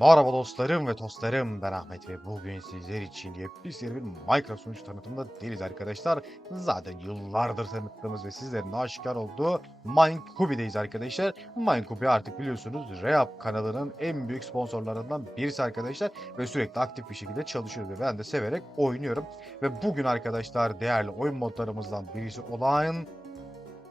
Merhaba dostlarım ve tostlarım ben Ahmet ve bugün sizler için yepyeni bir Minecraft sunucu tanıtımında değiliz arkadaşlar. Zaten yıllardır tanıttığımız ve sizlerin aşikar olduğu Minecube'deyiz arkadaşlar. Minecube artık biliyorsunuz Reap kanalının en büyük sponsorlarından birisi arkadaşlar ve sürekli aktif bir şekilde çalışıyor ve ben de severek oynuyorum. Ve bugün arkadaşlar değerli oyun modlarımızdan birisi olan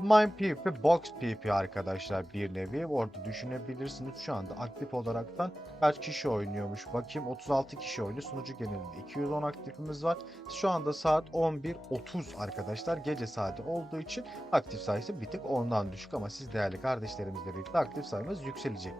MinePVP'deyiz. MinePvP Box PvP arkadaşlar bir nevi. Orada düşünebilirsiniz şu anda aktif olaraktan kaç kişi oynuyormuş. Bakayım 36 kişi oynuyor. Sunucu genelinde 210 aktifimiz var. Şu anda saat 11.30 arkadaşlar. Gece saati olduğu için aktif sayısı bir tık ondan düşük ama siz değerli kardeşlerimizle birlikte aktif sayımız yükselecek.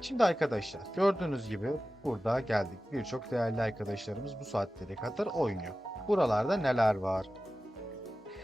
Şimdi arkadaşlar gördüğünüz gibi burada geldik. Birçok değerli arkadaşlarımız bu saatlere kadar oynuyor. Buralarda neler var?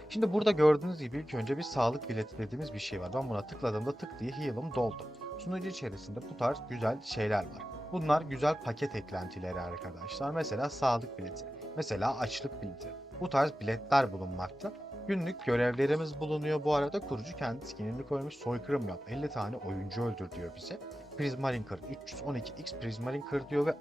Şimdi burada gördüğünüz gibi ilk önce bir sağlık bileti dediğimiz bir şey var. Ben buna tıkladığımda tık diye heal'ım doldu. Sunucu içerisinde bu tarz güzel şeyler var. Bunlar güzel paket eklentileri arkadaşlar. Mesela sağlık bileti, mesela açlık bileti. Bu tarz biletler bulunmakta. Günlük görevlerimiz bulunuyor. Bu arada kurucu kendi skinini koymuş soykırım yap. 50 tane oyuncu öldür diyor bize. Prismarin kır 312x Prismarin kır diyor ve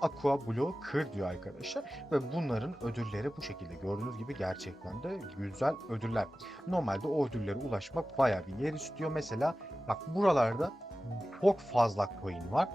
Aqua Blue kır diyor arkadaşlar. Ve bunların ödülleri bu şekilde gördüğünüz gibi gerçekten de güzel ödüller. Normalde o ödüllere ulaşmak bayağı bir yer istiyor. Mesela bak buralarda çok fazla coin var.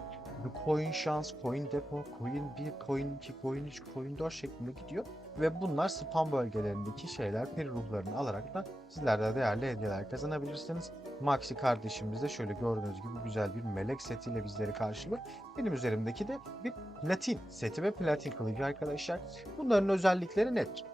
Coin şans, coin depo, coin 1, coin 2, coin 3, coin 4 şeklinde gidiyor. Ve bunlar spam bölgelerindeki şeyler, peri ruhlarını alarak da sizler de değerli hediyeler kazanabilirsiniz. Maxi kardeşimiz de şöyle gördüğünüz gibi güzel bir melek setiyle bizleri karşılıyor. Benim üzerimdeki de bir platin seti ve platin kılıcı arkadaşlar. Bunların özellikleri nedir?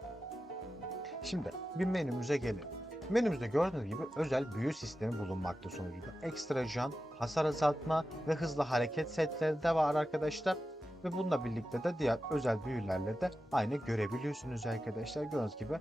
Şimdi bir menümüze gelelim. Menümüzde gördüğünüz gibi özel büyü sistemi bulunmakta sonucunda. Ekstra can, hasar azaltma ve hızlı hareket setleri de var arkadaşlar. Ve bununla birlikte de diğer özel büyülerle de aynı görebiliyorsunuz arkadaşlar. Gördüğünüz gibi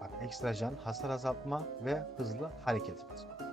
bak ekstra can, hasar azaltma ve hızlı hareket.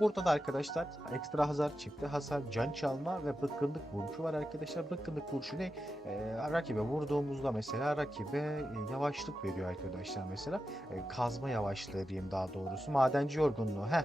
Burada da arkadaşlar ekstra hasar, çifte hasar, can çalma ve bıkkınlık vuruşu var arkadaşlar. Bıkkınlık vuruşu ne? Ee, rakibe vurduğumuzda mesela rakibe e, yavaşlık veriyor arkadaşlar mesela. E, kazma yavaşlığı diyeyim daha doğrusu. Madenci yorgunluğu. Heh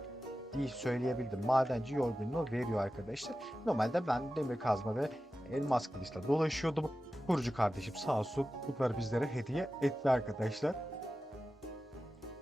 değil söyleyebildim. Madenci yorgunluğu veriyor arkadaşlar. Normalde ben demir kazma ve elmas kılıçla dolaşıyordum. Kurucu kardeşim sağ olsun bunları bizlere hediye etti arkadaşlar.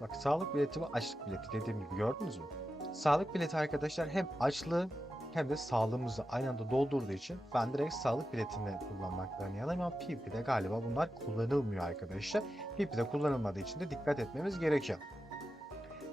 Bak sağlık bileti ve açlık bileti dediğim gibi gördünüz mü? Sağlık bileti arkadaşlar hem açlığı hem de sağlığımızı aynı anda doldurduğu için ben direkt sağlık biletini kullanmaktan yanayım ama PvP'de galiba bunlar kullanılmıyor arkadaşlar. PvP'de kullanılmadığı için de dikkat etmemiz gerekiyor.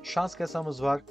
Şans kasamız var.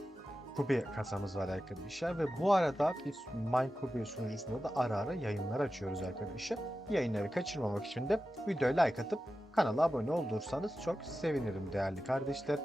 Kubi kasamız var arkadaşlar ve bu arada biz MineCube sunucusunda da ara ara yayınlar açıyoruz arkadaşlar. Yayınları kaçırmamak için de videoya like atıp kanala abone olursanız çok sevinirim değerli kardeşler.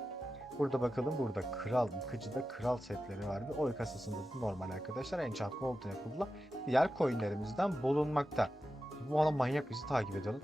Burada bakalım burada kral, yıkıcıda kral setleri var ve oy kasasında da normal arkadaşlar enchant gold yapılan diğer coinlerimizden bulunmakta. Bu adam manyak bizi takip edelim.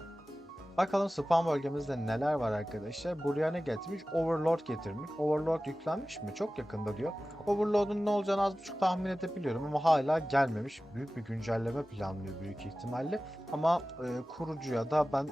Bakalım spam bölgemizde neler var arkadaşlar. Buraya ne getirmiş? Overlord getirmiş. Overlord yüklenmiş mi? Çok yakında diyor. Overlord'un ne olacağını az buçuk tahmin edebiliyorum ama hala gelmemiş. Büyük bir güncelleme planlıyor büyük ihtimalle. Ama e, kurucuya da ben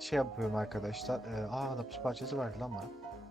şey yapıyorum arkadaşlar. E, aa lapis parçası verdi lan bana.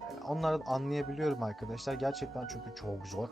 E, Onları anlayabiliyorum arkadaşlar. Gerçekten çünkü çok zor.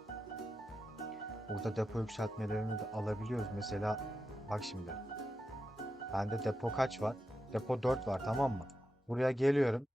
Burada depo yükseltmelerini de alabiliyoruz. Mesela bak şimdi. Bende depo kaç var? Depo 4 var tamam mı? Buraya geliyorum.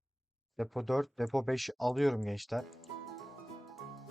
Depo 4, depo 5'i alıyorum gençler.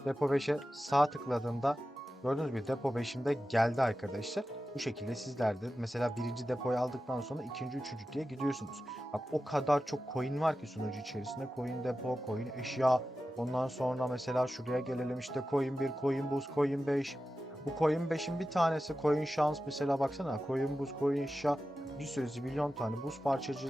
Depo 5'e sağ tıkladığımda gördüğünüz gibi depo 5'imde geldi arkadaşlar. Bu şekilde sizler de mesela birinci depoyu aldıktan sonra ikinci, üçüncü diye gidiyorsunuz. Bak o kadar çok coin var ki sunucu içerisinde. Coin depo, coin eşya. Ondan sonra mesela şuraya gelelim işte coin 1, coin boost, coin 5. Bu coin 5'in bir tanesi coin şans mesela baksana coin boost, coin eşya bir sürü zibilyon tane buz parçacığı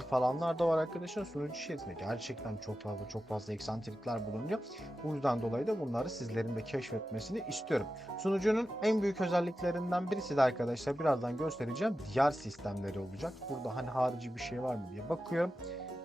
falanlar da var arkadaşlar sunucu içerisinde gerçekten çok fazla çok fazla eksantrikler bulunuyor. Bu yüzden dolayı da bunları sizlerin de keşfetmesini istiyorum. Sunucunun en büyük özelliklerinden birisi de arkadaşlar birazdan göstereceğim diyar sistemleri olacak. Burada hani harici bir şey var mı diye bakıyorum.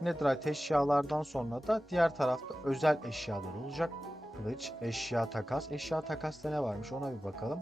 Netherite eşyalardan sonra da diğer tarafta özel eşyalar olacak. Kılıç, eşya takas. Eşya takasta ne varmış ona bir bakalım.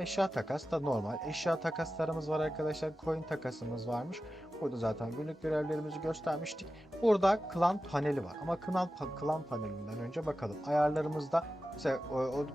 Eşya takas da normal. Eşya takaslarımız var arkadaşlar. Coin takasımız varmış. Burada zaten günlük görevlerimizi göstermiştik. Burada klan paneli var. Ama klan, klan panelinden önce bakalım. Ayarlarımızda İşte o, o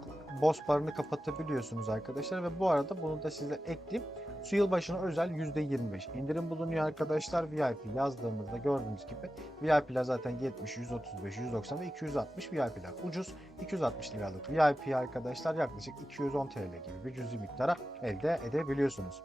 boss barını kapatabiliyorsunuz arkadaşlar ve bu arada bunu da size ekleyeyim. Şu yılbaşına özel %25 indirim bulunuyor arkadaşlar. VIP yazdığımızda gördüğünüz gibi VIP'ler zaten 70, 135, 190 ve 260 VIP'ler. Ucuz 260 liralık VIP arkadaşlar yaklaşık 210 TL gibi bir cüzi miktara elde edebiliyorsunuz.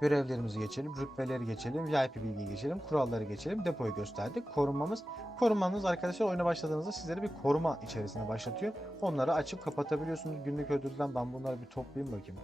Görevlerimizi geçelim, rütbeleri geçelim, VIP bilgiyi geçelim, kuralları geçelim, depoyu gösterdik. Korunmamız. Korunmanız arkadaşlar oyuna başladığınızda sizleri bir koruma içerisine başlatıyor. Onları açıp kapatabiliyorsunuz. Günlük ödülden ben bunları bir toplayayım bakayım.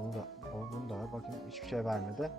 Bunu da, bunu da. Bakın hiçbir şey vermedi.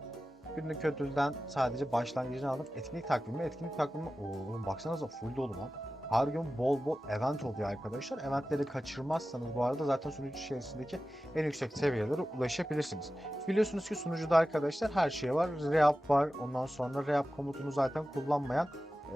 Günlük ödülden sadece başlangıcını aldım. Etkinlik takvimi, etkinlik takvimi. Oğlum baksanıza full dolu lan. Her gün bol bol event oluyor arkadaşlar. Eventleri kaçırmazsanız bu arada zaten sunucu içerisindeki en yüksek seviyelere ulaşabilirsiniz. Biliyorsunuz ki sunucuda arkadaşlar her şey var. Reap var. Ondan sonra reap komutunu zaten kullanmayan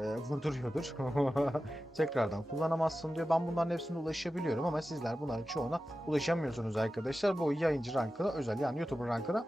e, vurduruyordur. Tekrardan kullanamazsın diyor. Ben bunların hepsine ulaşabiliyorum ama sizler bunların çoğuna ulaşamıyorsunuz arkadaşlar. Bu yayıncı rankına özel yani YouTuber rankına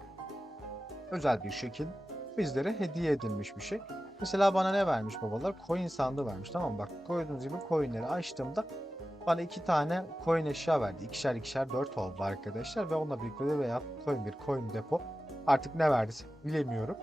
özel bir şekil bizlere hediye edilmiş bir şey. Mesela bana ne vermiş babalar? Coin sandığı vermiş tamam mı? Bak gördüğünüz gibi coinleri açtığımda bana iki tane coin eşya verdi. İkişer ikişer dört oldu arkadaşlar ve onunla birlikte de veya coin bir coin depo artık ne verdiyse bilemiyorum.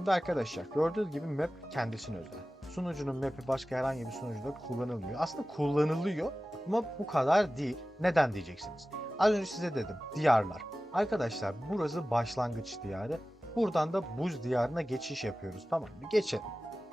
Şimdi arkadaşlar gördüğünüz gibi map kendisine özel. Sunucunun map'i başka herhangi bir sunucuda kullanılmıyor. Aslında kullanılıyor ama bu kadar değil. Neden diyeceksiniz? Az önce size dedim. Diyarlar. Arkadaşlar burası başlangıç diyarı. Buradan da buz diyarına geçiş yapıyoruz. Tamam mı? Geçelim.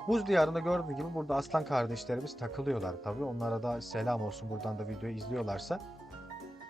Buz diyarında gördüğünüz gibi burada aslan kardeşlerimiz takılıyorlar tabii. Onlara da selam olsun buradan da videoyu izliyorlarsa.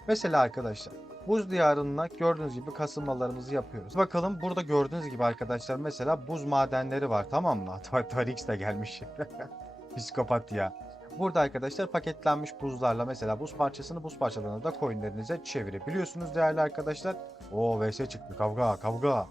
Mesela arkadaşlar buz diyarına gördüğünüz gibi kasılmalarımızı yapıyoruz. Bakalım burada gördüğünüz gibi arkadaşlar mesela buz madenleri var tamam mı? Ta- Tarix de gelmiş. Psikopat ya. Burada arkadaşlar paketlenmiş buzlarla mesela buz parçasını buz parçalarını da coinlerinize çevirebiliyorsunuz değerli arkadaşlar. Oo vs çıktı kavga kavga.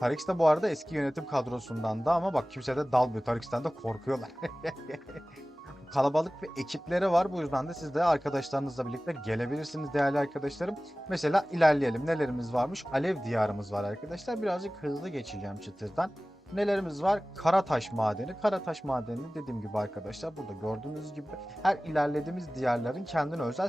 Tarix de bu arada eski yönetim kadrosundan da ama bak kimse de dalmıyor. Tarix'ten de korkuyorlar. Kalabalık bir ekipleri var. Bu yüzden de siz de arkadaşlarınızla birlikte gelebilirsiniz değerli arkadaşlarım. Mesela ilerleyelim. Nelerimiz varmış? Alev diyarımız var arkadaşlar. Birazcık hızlı geçeceğim çıtırdan. Nelerimiz var? Karataş madeni. Karataş madeni dediğim gibi arkadaşlar burada gördüğünüz gibi her ilerlediğimiz diyarların kendine özel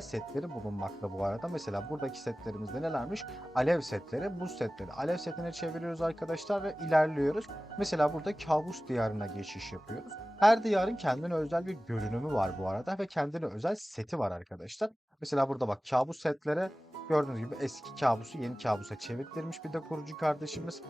setleri bulunmakta bu arada. Mesela buradaki setlerimizde nelermiş? Alev setleri, buz setleri. Alev setine çeviriyoruz arkadaşlar ve ilerliyoruz. Mesela burada kabus diyarına geçiş yapıyoruz. Her diyarın kendine özel bir görünümü var bu arada ve kendine özel seti var arkadaşlar. Mesela burada bak kabus setlere gördüğünüz gibi eski kabusu yeni kabusa çevirtirmiş bir de kurucu kardeşimiz.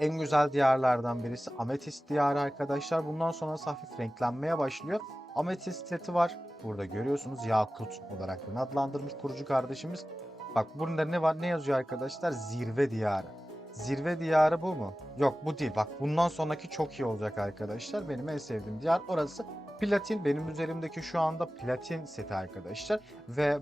En güzel diyarlardan birisi Ametist diyarı arkadaşlar. Bundan sonra hafif renklenmeye başlıyor. Ametist seti var. Burada görüyorsunuz Yakut olarak adlandırmış kurucu kardeşimiz. Bak burada ne var? Ne yazıyor arkadaşlar? Zirve diyarı. Zirve diyarı bu mu? Yok bu değil. Bak bundan sonraki çok iyi olacak arkadaşlar. Benim en sevdiğim diyar orası. Platin benim üzerimdeki şu anda platin seti arkadaşlar. Ve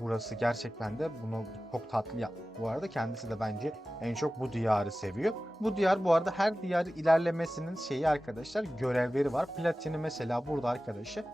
burası gerçekten de bunu çok tatlı yaptı. Bu arada kendisi de bence en çok bu diyarı seviyor. Bu diyar bu arada her diyarı ilerlemesinin şeyi arkadaşlar görevleri var. Platini mesela burada arkadaşlar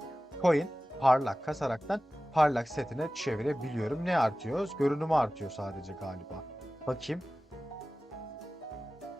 coin parlak kasaraktan parlak setine çevirebiliyorum. Ne artıyor? Görünümü artıyor sadece galiba. Bakayım.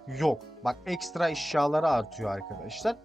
Yok. Bak ekstra eşyaları artıyor arkadaşlar.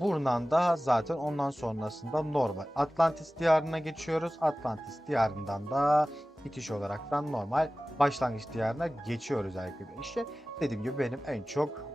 Buradan da zaten ondan sonrasında normal. Atlantis diyarına geçiyoruz. Atlantis diyarından da bitiş olaraktan normal başlangıç diyarına geçiyoruz arkadaşlar. Dediğim gibi benim en çok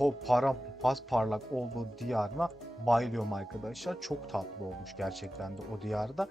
o param pas parlak olduğu diyarına bayılıyorum arkadaşlar. Çok tatlı olmuş gerçekten de o diyarda.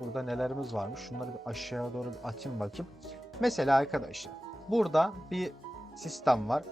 Burada nelerimiz varmış? Şunları bir aşağıya doğru bir atayım bakayım. Mesela arkadaşlar burada bir sistem var.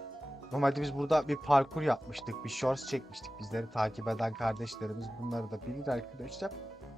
Normalde biz burada bir parkur yapmıştık, bir shorts çekmiştik. Bizleri takip eden kardeşlerimiz bunları da bilir arkadaşlar.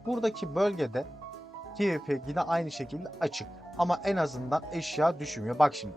Buradaki bölgede PvP yine aynı şekilde açık. Ama en azından eşya düşmüyor. Bak şimdi.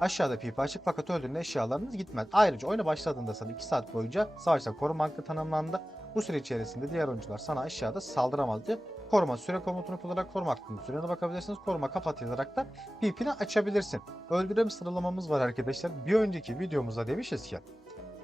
Aşağıda PvP açık fakat öldüğünde eşyalarınız gitmez. Ayrıca oyuna başladığında sana 2 saat boyunca savaşta koruma hakkı tanımlandı. Bu süre içerisinde diğer oyuncular sana aşağıda saldıramaz diye koruma süre komutunu kullanarak koruma hakkının sürene bakabilirsiniz. Koruma kapat yazarak da PvP'ni açabilirsin. Öldürüm sıralamamız var arkadaşlar. Bir önceki videomuzda demişiz ki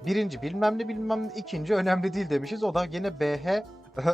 birinci bilmem ne bilmem ne ikinci önemli değil demişiz. O da gene BH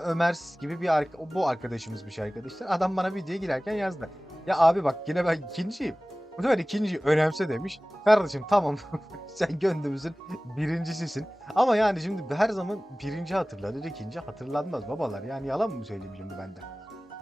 Ömer gibi bir arka, bu arkadaşımızmış arkadaşlar. Adam bana videoya girerken yazdı. Ya abi bak yine ben ikinciyim. Bu sefer ikinciyi önemse demiş. Kardeşim tamam sen gönlümüzün birincisisin. Ama yani şimdi her zaman birinci hatırlanır, ikinci hatırlanmaz babalar. Yani yalan mı söyleyeyim şimdi benden?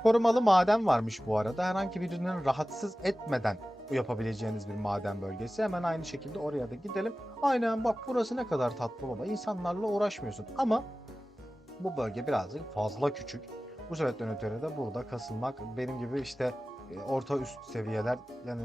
Korumalı maden varmış bu arada. Herhangi birinin rahatsız etmeden yapabileceğiniz bir maden bölgesi. Hemen aynı şekilde oraya da gidelim. Aynen bak burası ne kadar tatlı baba. İnsanlarla uğraşmıyorsun. Ama bu bölge birazcık fazla küçük. Bu sebepten ötürü de burada kasılmak benim gibi işte orta üst seviyeler yani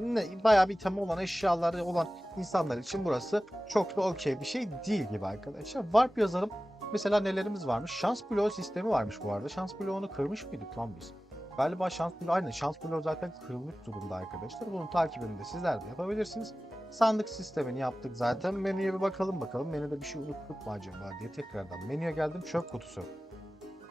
ne, bayağı bir tema olan eşyaları olan insanlar için burası çok da okey bir şey değil gibi arkadaşlar. Warp yazalım. Mesela nelerimiz varmış? Şans bloğu sistemi varmış bu arada. Şans bloğunu kırmış mıydık lan biz? Galiba şans bloğu aynen şans bloğu zaten kırılmış durumda arkadaşlar. Bunun takibini de sizler de yapabilirsiniz. Sandık sistemini yaptık zaten. Menüye bir bakalım bakalım. Menüde bir şey unuttuk mu acaba diye tekrardan menüye geldim. Çöp kutusu.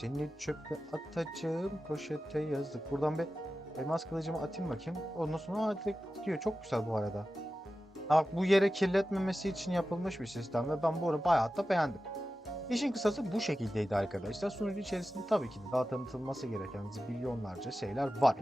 Seni çöpe atacağım poşete yazdık. Buradan bir elmas kılıcımı atayım bakayım. Ondan sonra ha, direkt gidiyor. Çok güzel bu arada. Ha, bak bu yere kirletmemesi için yapılmış bir sistem ve ben bu arada bayağı da beğendim. İşin kısası bu şekildeydi arkadaşlar. Sunucu içerisinde tabii ki daha tanıtılması gereken zibilyonlarca şeyler var.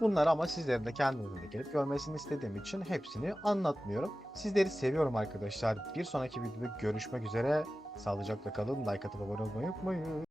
Bunlar ama sizlerin de kendinize gelip görmesini istediğim için hepsini anlatmıyorum. Sizleri seviyorum arkadaşlar. Bir sonraki videoda görüşmek üzere. Sağlıcakla kalın. Like atıp abone olmayı unutmayın.